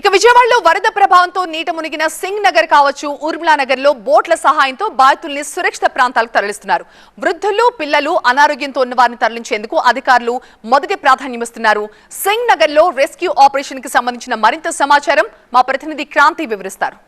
ఇక విజయవాడలో వరద ప్రభావంతో నీట మునిగిన సింగ్ నగర్ కావచ్చు ఊర్మిళా నగర్లో బోట్ల సహాయంతో బాధితుల్ని సురక్షిత ప్రాంతాలకు తరలిస్తున్నారు. వృద్ధులు పిల్లలు అనారోగ్యంతో ఉన్న వారిని తరలించేందుకు అధికారులు మొదటి ప్రాధాన్యమిస్తున్నారు. సింగ్ నగర్లో రెస్క్యూ ఆపరేషన్కి సంబంధించిన మరింత సమాచారం మా ప్రతినిధి క్రాంతి వివరిస్తారు.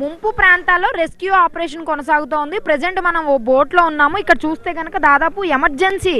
ముంపు ప్రాంతాల్లో రెస్క్యూ ఆపరేషన్ కొనసాగుతోంది. ప్రజెంట్ మనం ఓ బోట్లో ఉన్నాము. ఇక్కడ చూస్తే కనుక దాదాపు ఎమర్జెన్సీ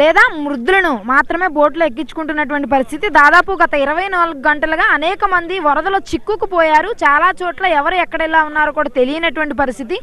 లేదా మృద్ధులను మాత్రమే బోట్లో ఎక్కించుకుంటున్నటువంటి పరిస్థితి. దాదాపు గత ఇరవై నాలుగు గంటలుగా అనేక మంది వరదలో చిక్కుకుపోయారు. చాలా చోట్ల ఎవరు ఎక్కడెలా ఉన్నారో కూడా తెలియనటువంటి పరిస్థితి.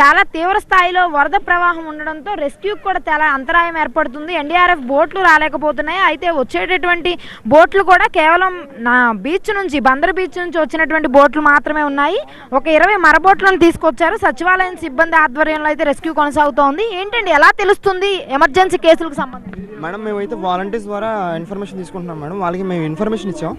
చాలా తీవ్ర స్థాయిలో వరద ప్రవాహం ఉండడంతో రెస్క్యూకి కూడా చాలా అంతరాయం ఏర్పడుతుంది. ఎన్డీఆర్ఎఫ్ బోట్లు రాలేకపోతున్నాయి. అయితే వచ్చేటటువంటి బోట్లు కూడా కేవలం నా బీచ్ నుంచి బందర్ బీచ్ నుంచి వచ్చినటువంటి బోట్లు మాత్రమే ఉన్నాయి. ఒక ఇరవై మరబోట్లను తీసుకొచ్చారు. సచివాలయం సిబ్బంది ఆధ్వర్యంలో అయితే రెస్క్యూ కొనసాగుతోంది. ఏంటండి ఎలా తెలుస్తుంది ఎమర్జెన్సీ కేసులకు సంబంధించి? మేడం మేమైతే వాలంటీర్స్ ద్వారా ఇన్ఫర్మేషన్ తీసుకుంటున్నాం మేడం. వాళ్ళకి మేము ఇన్ఫర్మేషన్ ఇచ్చాం.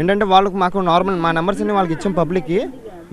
ఏంటంటే వాళ్ళకు మాకు నార్మల్ మా నెంబర్స్ అన్ని వాళ్ళకి ఇచ్చాం పబ్లిక్కి.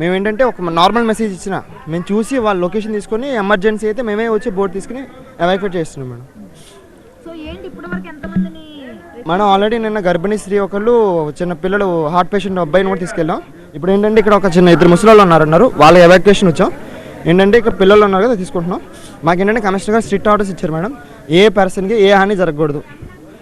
మేము ఏంటంటే ఒక నార్మల్ మెసేజ్ ఇచ్చిన. మేము చూసి వాళ్ళ లొకేషన్ తీసుకొని ఎమర్జెన్సీ అయితే మేమే వచ్చి బోట్ తీసుకుని ఎవాక్యుయేట్ చేస్తున్నాం మేడం. సో ఏంటి ఎంతమందిని ఆల్రెడీ నిన్న గర్భిణీ స్త్రీ ఒకళ్ళు చిన్న పిల్లలు హార్ట్ పేషెంట్ అబ్బాయిని కూడా తీసుకెళ్ళాం. ఇప్పుడు ఏంటంటే ఇక్కడ ఒక చిన్న ఇద్దరు ముసలి ఉన్నారు అన్నారు వాళ్ళ ఎవాక్యుయేషన్ వచ్చాం. ఏంటంటే ఇక్కడ పిల్లలు ఉన్నారు కదా తీసుకుంటున్నాం. మాకు ఏంటంటే కమిషనర్ గారు స్ట్రిక్ట్ ఆర్డర్స్ ఇచ్చారు మేడం. ఏ పర్సన్కి ఏ హాని జరగకూడదు.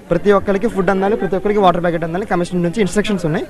ప్రతి ఒక్కరికి ఫుడ్ అందాలి ప్రతి ఒక్కరికి వాటర్ ప్యాకెట్ అందాలి కమిషనర్ నుంచి ఇన్స్ట్రక్షన్స్ ఉన్నాయి.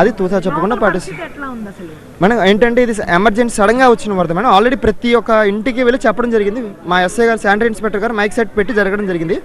అది తూసా చెప్పకుండా పాటిస్తుంది మేడం ఏంటంటే ఇది ఎమర్జెన్సీ సడన్గా వచ్చిన వరద మేడం. ఆల్రెడీ ప్రతి ఒక్క ఇంటికి వెళ్ళి చెప్పడం జరిగింది. మా ఎస్ఐ గారు శానిటరీ ఇన్స్పెక్టర్ గారు మైక్ సెట్ పెట్టి జరగడం జరిగింది.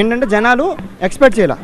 ఏంటంటే జనాలు ఎక్స్పెక్ట్ చేయాల.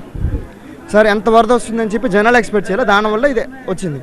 సార్ ఎంత వరద వస్తుందని చెప్పి జనాలు ఎక్స్పెక్ట్ చేయాలి. దానివల్ల ఇదే వచ్చింది.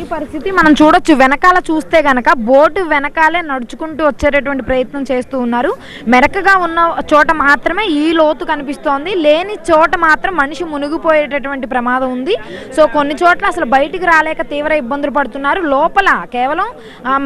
ఈ పరిస్థితి మనం చూడొచ్చు. వెనకాల చూస్తే గనక బోటు వెనకాలే నడుచుకుంటూ వచ్చేటటువంటి ప్రయత్నం చేస్తూ ఉన్నారు. మెరకగా ఉన్న చోట మాత్రమే ఈ లోతు కనిపిస్తోంది. లేని చోట మాత్రం మనిషి మునిగిపోయేటటువంటి ప్రమాదం ఉంది. సో కొన్ని చోట్ల అసలు బయటికి రాలేక తీవ్ర ఇబ్బందులు పడుతున్నారు. లోపల కేవలం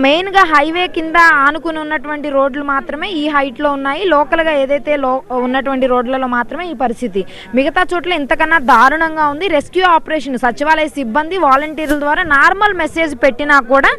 మెయిన్గా హైవే కింద ఆనుకుని ఉన్నటువంటి రోడ్లు మాత్రమే ఈ హైట్లో ఉన్నాయి. లోకల్గా ఏదైతే లో ఉన్నటువంటి రోడ్లలో మాత్రమే ఈ పరిస్థితి. మిగతా చోట్ల ఇంతకన్నా దారుణంగా ఉంది. రెస్క్యూ ఆపరేషన్ సచివాలయ సిబ్బంది వాలంటీర్ల ద్వారా నార్మల్ మెసేజ్ పెట్టినా కూడా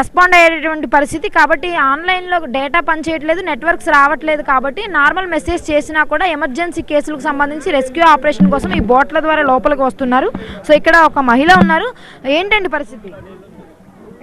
రెస్పాండ్ అయ్యేటటువంటి పరిస్థితి. కాబట్టి ఆన్లైన్లో డేటా పనిచేయట్లేదు నెట్వర్క్స్ రావట్లేదు కాబట్టి నార్మల్ మెసేజ్ చేసినా కూడా ఎమర్జెన్సీ కేసులకు సంబంధించి రెస్క్యూ ఆపరేషన్ కోసం ఈ బోట్ల ద్వారా లోపలికి వస్తున్నారు. సో ఇక్కడ ఒక మహిళ ఉన్నారు. ఏంటండి పరిస్థితి?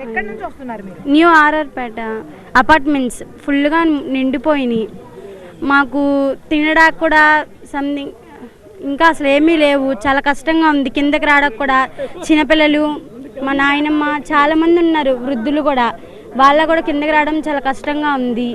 ఎక్కడి నుంచి వస్తున్నారు మీరు? న్యూ ఆర్ఆర్పేట అపార్ట్మెంట్స్ ఫుల్గా నిండిపోయినాయి. మాకు తినడానికి కూడా సంథింగ్ ఇంకా అసలు ఏమీ లేవు. చాలా కష్టంగా ఉంది. కిందకి రావడానికి కూడా చిన్నపిల్లలు మా నాయనమ్మ చాలామంది ఉన్నారు వృద్ధులు కూడా. వాళ్ళ కూడా కిందకి రావడం చాలా కష్టంగా ఉంది.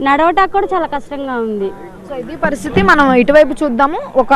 నడవటానికి కూడా చాలా కష్టంగా ఉంది. సో ఇది పరిస్థితి. మనం ఇటువైపు చూద్దాము. ఒక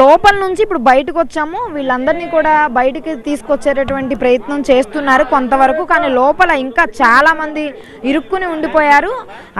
లోపల నుంచి ఇప్పుడు బయటకు వచ్చాము. వీళ్ళందరినీ కూడా బయటికి తీసుకొచ్చేటటువంటి ప్రయత్నం చేస్తున్నారు కొంతవరకు. కానీ లోపల ఇంకా చాలా మంది ఇరుక్కుని ఉండిపోయారు.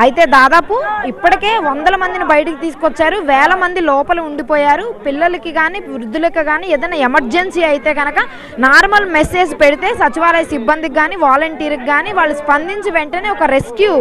అయితే దాదాపు ఇప్పటికే వందల మందిని బయటికి తీసుకొచ్చారు. వేల మంది లోపల ఉండిపోయారు. పిల్లలకి కానీ వృద్ధులకి కానీ ఏదైనా ఎమర్జెన్సీ అయితే కనుక నార్మల్ మెసేజ్ పెడితే సచివాలయ సిబ్బందికి కానీ వాలంటీర్కి కానీ వాళ్ళు స్పందించి వెంటనే ఒక రెస్క్యూ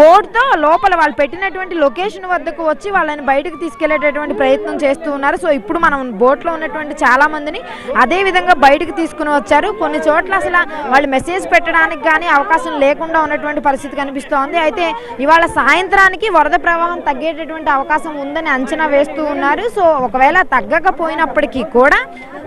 బోర్డుతో లోపల వాళ్ళు పెట్టినటువంటి లొకేషన్ వద్దకు వచ్చి వాళ్ళని బయటకు తీసుకెళ్ళేటటువంటి ప్రయత్నం చేస్తూ ఉన్నారు. సో ఇప్పుడు మనం బోట్లో ఉన్నటువంటి చాలా మందిని అదే విధంగా బయటకు తీసుకుని వచ్చారు. కొన్ని చోట్ల అసలు వాళ్ళు మెసేజ్ పెట్టడానికి కానీ అవకాశం లేకుండా ఉన్నటువంటి పరిస్థితి కనిపిస్తోంది. అయితే ఇవాళ సాయంత్రానికి వరద ప్రవాహం తగ్గేటటువంటి అవకాశం ఉందని అంచనా వేస్తూ ఉన్నారు. సో ఒకవేళ తగ్గకపోయినప్పటికీ కూడా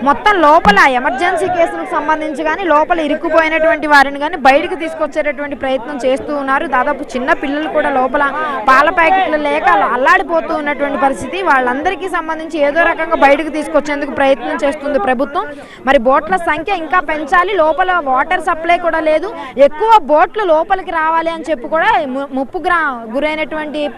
మొత్తం లోపల ఎమర్జెన్సీ కేసులకు సంబంధించి కానీ లోపల ఇరుక్కుపోయినటువంటి వారిని కానీ బయటకు తీసుకొచ్చేటటువంటి ప్రయత్నం చేస్తూ ఉన్నారు. దాదాపు చిన్న పిల్లలు కూడా లోపల పాల ప్యాకెట్లు లేక అల్లాడి అల్లాడిపోతూ ఉన్నటువంటి పరిస్థితి. వాళ్ళందరికీ సంబంధించి ఏదో రకంగా బయటకు తీసుకొచ్చేందుకు ప్రయత్నం చేస్తుంది ప్రభుత్వం. మరి బోట్ల సంఖ్య ఇంకా పెంచాలి. లోపల వాటర్ సప్లై కూడా లేదు. ఎక్కువ బోట్లు లోపలికి రావాలి అని చెప్పి కూడా ము- ముప్పు గ్రా గురైనటువంటి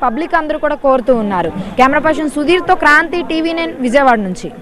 పబ్లిక్ అందరూ కూడా కోరుతూ ఉన్నారు. కెమెరా పర్సన్ సుధీర్తో క్రాంతి టీవీ నేను విజయవాడ నుంచి.